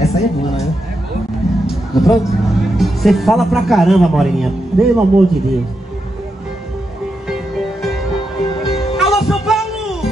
Essa aí é boa, né? Tá pronto? Você fala pra caramba, Moreninha. Pelo amor de Deus. Alô, São Paulo!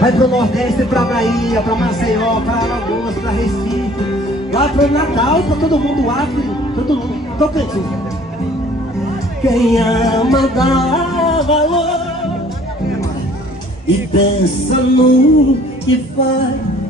Vai pro Nordeste, pra Bahia, pra Maceió, pra Alagoas, pra Recife. Lá pro Natal, pra todo mundo Acre, todo mundo. Tocantins. Quem ama dá valor e pensa no que faz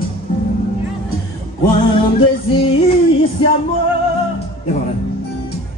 quando existe amor. E agora?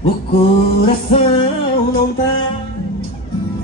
O coração não tá.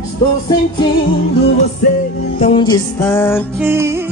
Estou sentindo você tão distante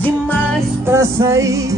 demais pra sair.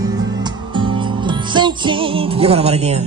Sentindo. E agora, Marinha?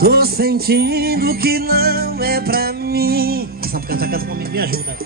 Tô sentindo que não é pra mim. Sabe cantar, canta comigo, me ajuda.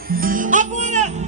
Agora!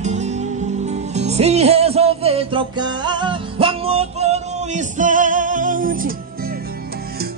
Se resolver trocar o amor por um instante,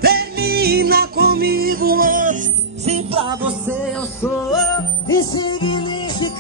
termina comigo antes. Se pra você eu sou insignificante,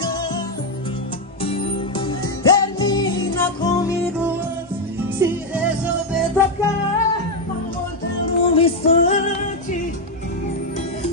termina comigo antes. Se resolver trocar o amor por um instante,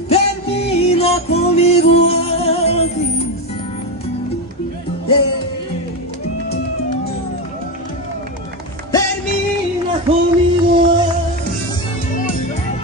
termina comigo antes. Yeah. Comigo.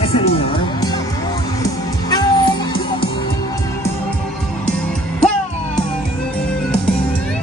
Essa é minha, né?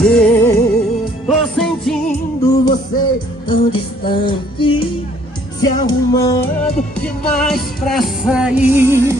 Eu tô sentindo você tão distante Se arrumando demais pra sair.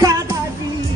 Cada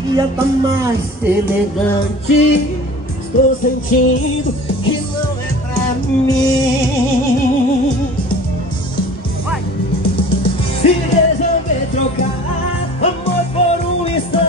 dia tá mais elegante. Estou sentindo que não é pra mim trocar amor por um instante.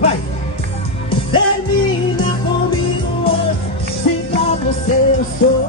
Vai! Termina comigo Se pra você eu sou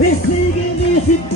insignificante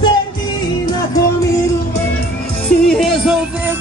Termina comigo hoje. Se resolver